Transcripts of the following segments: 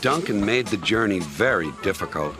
Duncan made the journey very difficult.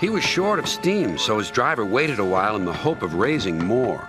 He was short of steam, so his driver waited a while in the hope of raising more.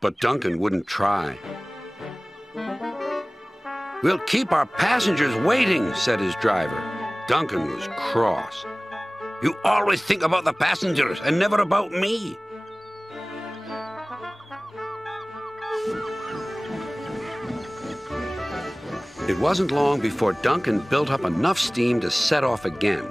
But Duncan wouldn't try. We'll keep our passengers waiting, said his driver. Duncan was cross. You always think about the passengers and never about me. It wasn't long before Duncan built up enough steam to set off again.